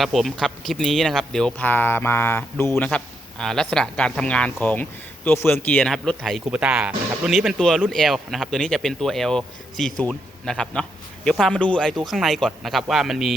ครับผมครับคลิปนี้นะครับ เดี๋ยวพามาดูนะครับลักษณะการทำงานของตัวเฟืองเกียร์นะครับรถไถคูปต้านะครับรุ่นนี้เป็นตัวรุ่น L นะครับตัวนี้จะเป็นตัว L 40นะครับเนาะเดี๋ยวพามาดูไอ้ตัวข้างในก่อนนะครับว่ามันมี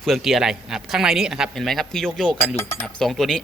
เฟืองเกียร์อะไรนะครับข้างในนี้นะครับเห็นไหมครับที่โยกโยกๆกันอยู่นะครับสองตัวนี้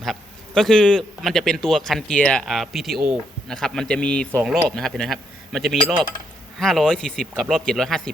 นะครับก็คือมันจะเป็นตัวคันเกียร์ PTO นะครับมันจะมีสองรอบนะครับเห็นไหมครับมันจะมีรอบ 540 กับรอบ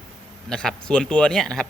750นะครับส่วนตัวเนี้ยนะครับ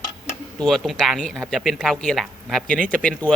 ตัวตรงกลางนี้นะครับจะเป็นเพลาเกียร์หลักนะครับเกียร์นี้จะเป็นตัว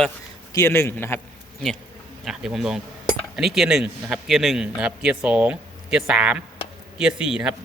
เกียร์หนึ่งนะครับเนี่ยอะเดี๋ยวผมลองอันนี้เกียร์หนึ่งนะครับเกียร์หนึ่งนะครับเกียร์สองเกียร์สามเกียร์สี่นะครับ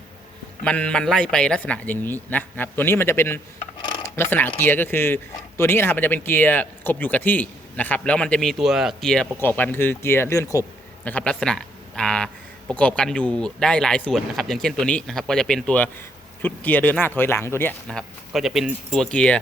มันมันไล่ไปลักษณะอย่างนี้นะนะครับตัวนี้มันจะเป็นลักษณะเกียร์ก็คือ ตัวนี้นะครับมันจะเป็นเกียร์ขบอยู่กับที่นะครับแล้วมันจะมีตัวเกียร์ประกอบกันคือเกียร์เลื่อนขบนะครับลักษณะอ่าประกอบกันอยู่ได้หลายส่วนนะครับ อย่างเช่นตัวนี้นะครับก็จะเป็นตัว ชุดเกียร์เดินหน้าถอยหลังตัวเนี้ยนะครับก็จะเป็นตัวเกียร์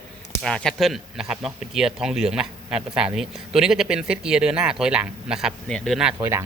ชัตเทิลนะครับเนาะเป็นเกียร์ทองเหลืองนะนะภาษานี้ ตัวนี้ก็จะเป็นเซตเกียร์เดินหน้าถอยหลังนะครับเนี่ยเดินหน้าถอยหลัง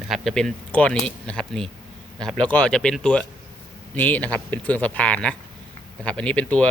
นะครับ จะเป็นก้อนนี้นะครับนี่นะครับ แล้วก็จะเป็นตัวนี้นะครับเป็นเฟืองสะพานนะนะครับ อันนี้เป็นตัว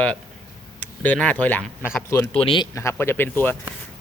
เดินหน้าถอยหลังนะครับ ส่วนตัวนี้นะครับก็จะเป็นตัว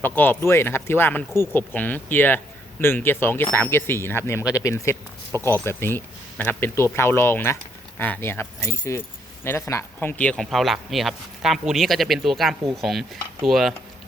ประกอบด้วยนะครับ ที่ว่ามันคู่ขบของเกียร์หนึ่งเกียร์สองเกียร์สามเกียร์สี่นะครับเนี่ยมันก็จะเป็นเซตประกอบแบบนี้นะครับ เป็นตัวเพลารองนะ อ่าเนี่ยครับ อันนี้คือในลักษณะห้องเกียร์ของเพลาหลักนี่ครับก้ามปูนี้ก็จะเป็นตัวก้ามปูของตัว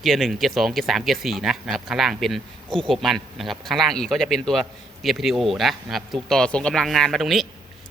เกียร์หนึ่งเกียร์สองเกียร์สามเกียร์สี่นะนะครับข้างล่างเป็นคู่ขบมันนะครับข้างล่างอีกก็จะเป็นตัวเกียร์ PTO นะนะครับถูกต่อส่งกำลังงานมาตรงนี้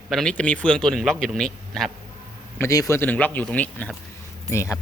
มาตรงนี้จะมีเฟืองตัวหนึ่งล็อกอยู่ตรงนี้นะครับมันจะมีเฟืองตัวหนึ่งล็อกอยู่ตรงนี้นะครับนี่ครับ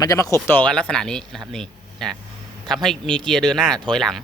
มันจะมาขบต่อกันลักษณะนี้นะครับนี่นะทำให้มีเกียร์เดินหน้าถอยหลัง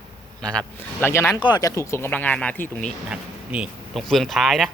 นะครับ หลังจากนั้นก็จะถูกส่งกำลังงานมาที่ตรงนี้นะครับนี่ตรงเฟืองท้ายนะ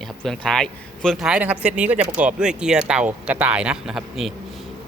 นี่ครับเฟืองท้ายเฟืองท้ายนะครับเซตนี้ก็จะประกอบด้วยเกียร์เต่ากระต่ายนะนะครับนี่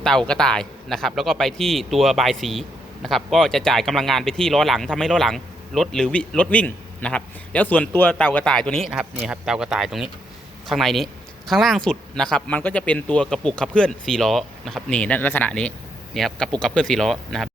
เต่ากระต่ายนะครับแล้วก็ไปที่ตัวบายสีนะครับก็จะจ่ายกำลังงานไปที่ล้อหลังทำให้ล้อหลังรถหรือวิรถวิ่งนะครับแล้วส่วนตัวเต่ากระต่ายตัวนี้นะครับนี่ครับเต่ากระต่ายตรงนี้ข้างในนี้ข้างล่างสุดนะครับมันก็จะเป็นตัวกระปุกขับเคลื่อนสี่ล้อนะครับนี่ลักษณะนี้นี่ครับกระปุกขับเคลื่อนสี่ล้อนะครับ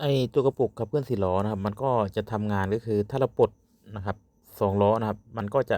ไอตัวกระปุกขับเคลื่อนสี่ล้อนะครับมันก็จะทำงานก็คือถ้าเราปลดนะครับสองล้อนะครับมันก็จะ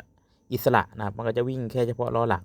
อิสระนะครับ มันก็จะวิ่งแค่เฉพาะล้อหลัง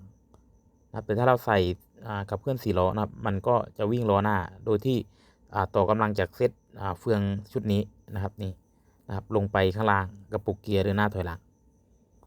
นะครับแต่ถ้าเราใส่อ่าขับเคลื่อนสี่ล้อนะครับ มันก็จะวิ่งล้อหน้า โดยที่ต่อกำลังจากเซตเฟืองชุดนี้นะครับนี่นะครับ ลงไปข้างล่างกระปุกเกียร์เดินหน้าถอยหลัง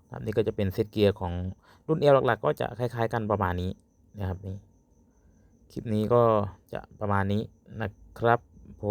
นะครับนี่ก็จะเป็นเซตเกียร์ของรุ่นเอลหลักๆ ก็จะคล้าย ๆ กันประมาณนี้นะครับนี่คลิปนี้ก็จะประมาณนี้นะครับผ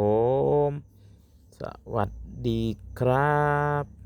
ม สวัสดีครับ